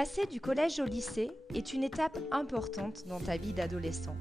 Passer du collège au lycée est une étape importante dans ta vie d'adolescent.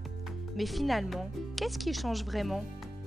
Mais finalement, qu'est-ce qui change vraiment?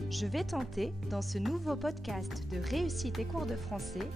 Je vais tenter, dans ce nouveau podcast de réussite et cours de français,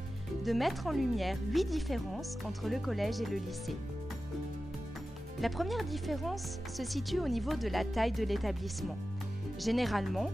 de mettre en lumière 8 différences entre le collège et le lycée. La première différence se situe au niveau de la taille de l'établissement. Généralement,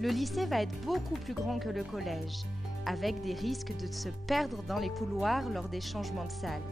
le lycée va être beaucoup plus grand que le collège, avec des risques de se perdre dans les couloirs lors des changements de salle.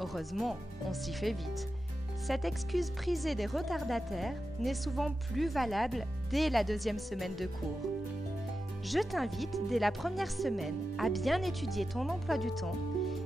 Heureusement, on s'y fait vite. Cette excuse prisée des retardataires n'est souvent plus valable dès la deuxième semaine de cours. Je t'invite dès la première semaine à bien étudier ton emploi du temps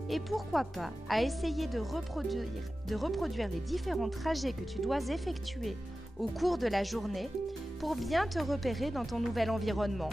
et pourquoi pas à essayer de reproduire, de reproduire les différents trajets que tu dois effectuer au cours de la journée pour bien te repérer dans ton nouvel environnement.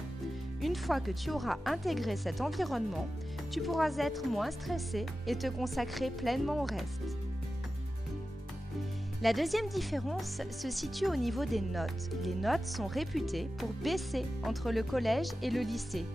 Une fois que tu auras intégré cet environnement, tu pourras être moins stressé et te consacrer pleinement au reste. La deuxième différence se situe au niveau des notes. Les notes sont réputées pour baisser entre le collège et le lycée.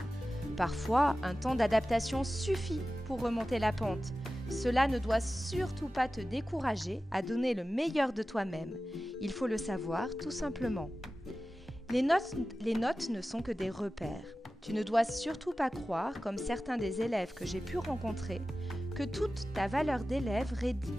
Parfois, un temps d'adaptation suffit pour remonter la pente. Cela ne doit surtout pas te décourager à donner le meilleur de toi-même. Il faut le savoir tout simplement. Les notes, les notes ne sont que des repères. Tu ne dois surtout pas croire, comme certains des élèves que j'ai pu rencontrer, que toute ta valeur d'élève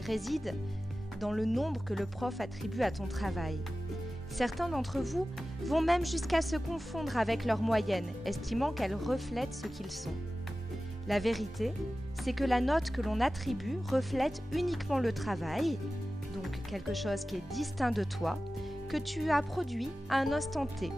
réside dans le nombre que le prof attribue à ton travail. Certains d'entre vous vont même jusqu'à se confondre avec leur moyenne, estimant qu'elle reflète ce qu'ils sont. La vérité, c'est que la note que l'on attribue reflète uniquement le travail, donc quelque chose qui est distinct de toi, que tu as produit à un instant T,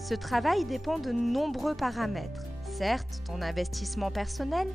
ce travail dépend de nombreux paramètres, certes ton investissement personnel,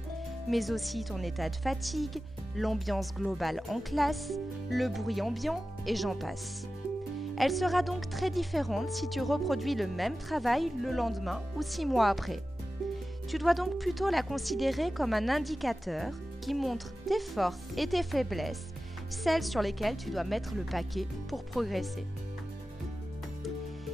mais aussi ton état de fatigue, l'ambiance globale en classe, le bruit ambiant et j'en passe. Elle sera donc très différente si tu reproduis le même travail le lendemain ou six mois après. Tu dois donc plutôt la considérer comme un indicateur qui montre tes forces et tes faiblesses, celles sur lesquelles tu dois mettre le paquet pour progresser.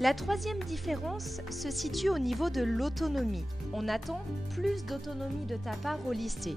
La troisième différence se situe au niveau de l'autonomie. On attend plus d'autonomie de ta part au lycée.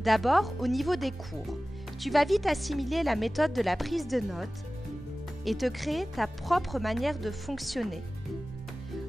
D'abord, au niveau des cours. Tu vas vite assimiler la méthode de la prise de notes et te créer ta propre manière de fonctionner.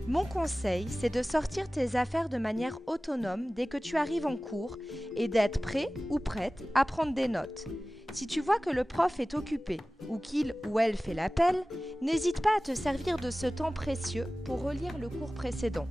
Mon conseil, c'est de sortir tes affaires de manière autonome dès que tu arrives en cours et d'être prêt ou prête à prendre des notes. Si tu vois que le prof est occupé ou qu'il ou elle fait l'appel, n'hésite pas à te servir de ce temps précieux pour relire le cours précédent.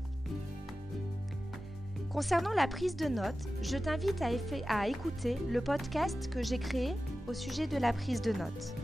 Concernant la prise de notes, je t'invite à, écouter le podcast que j'ai créé au sujet de la prise de notes.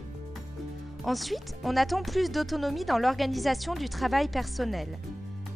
Ensuite, on attend plus d'autonomie dans l'organisation du travail personnel.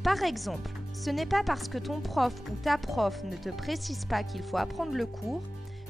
Par exemple, ce n'est pas parce que ton prof ou ta prof ne te précise pas qu'il faut apprendre le cours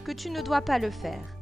que tu ne dois pas le faire.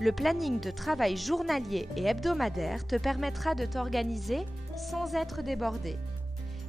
Le planning de travail journalier et hebdomadaire te permettra de t'organiser sans être débordé.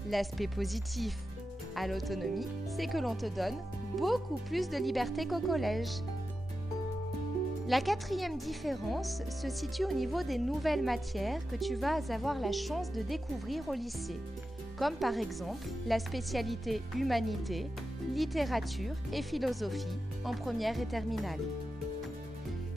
L'aspect positif à l'autonomie, c'est que l'on te donne beaucoup plus de liberté qu'au collège. La quatrième différence se situe au niveau des nouvelles matières que tu vas avoir la chance de découvrir au lycée, comme par exemple la spécialité humanité, littérature et philosophie en première et terminale.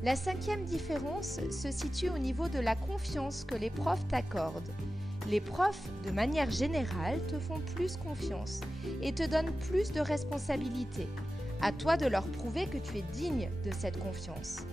La cinquième différence se situe au niveau de la confiance que les profs t'accordent. Les profs, de manière générale, te font plus confiance et te donnent plus de responsabilités. À toi de leur prouver que tu es digne de cette confiance.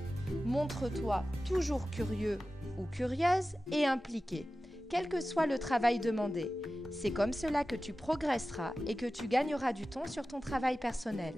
Montre-toi toujours curieux ou curieuse et impliqué, quel que soit le travail demandé. C'est comme cela que tu progresseras et que tu gagneras du temps sur ton travail personnel.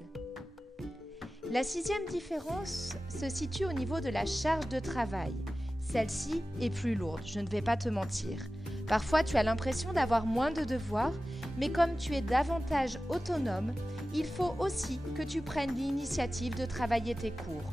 La sixième différence se situe au niveau de la charge de travail. Celle-ci est plus lourde, je ne vais pas te mentir. Parfois, tu as l'impression d'avoir moins de devoirs, mais comme tu es davantage autonome, il faut aussi que tu prennes l'initiative de travailler tes cours.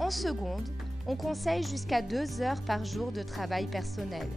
En seconde, on conseille jusqu'à deux heures par jour de travail personnel.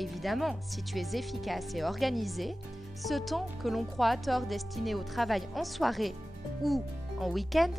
Évidemment, si tu es efficace et organisé, ce temps que l'on croit à tort destiné au travail en soirée ou en week-end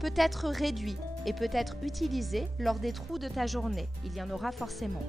peut être réduit et peut être utilisé lors des trous de ta journée. Il y en aura forcément.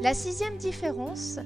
La sixième différence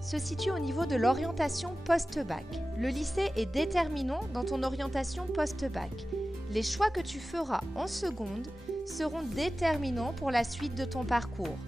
se situe au niveau de l'orientation post-bac. Le lycée est déterminant dans ton orientation post-bac. Les choix que tu feras en seconde seront déterminants pour la suite de ton parcours.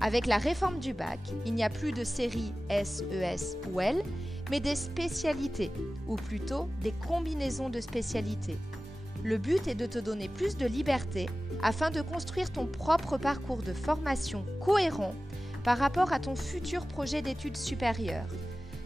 Avec la réforme du bac, il n'y a plus de séries S, ES ou L, mais des spécialités, ou plutôt des combinaisons de spécialités. Le but est de te donner plus de liberté afin de construire ton propre parcours de formation cohérent par rapport à ton futur projet d'études supérieures.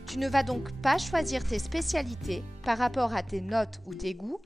Tu ne vas donc pas choisir tes spécialités par rapport à tes notes ou tes goûts,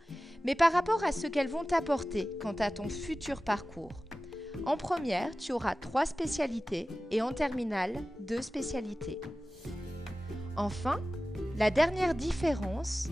mais par rapport à ce qu'elles vont t'apporter quant à ton futur parcours. En première, tu auras trois spécialités et en terminale, deux spécialités. Enfin, la dernière différence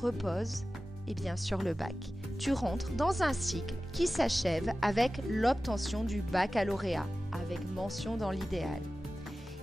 repose et bien sur le bac. Tu rentres dans un cycle qui s'achève avec l'obtention du baccalauréat, avec mention dans l'idéal.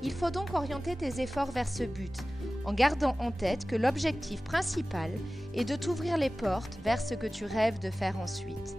Il faut donc orienter tes efforts vers ce but, en gardant en tête que l'objectif principal est de t'ouvrir les portes vers ce que tu rêves de faire ensuite.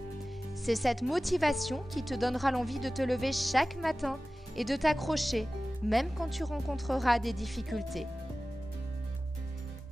C'est cette motivation qui te donnera l'envie de te lever chaque matin et de t'accrocher, même quand tu rencontreras des difficultés.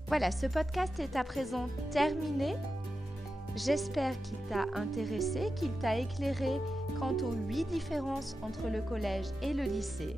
Voilà, ce podcast est à présent terminé. J'espère qu'il t'a intéressé, qu'il t'a éclairé quant aux huit différences entre le collège et le lycée.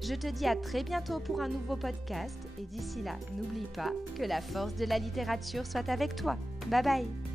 Je te dis à très bientôt pour un nouveau podcast et d'ici là, n'oublie pas que la force de la littérature soit avec toi. Bye bye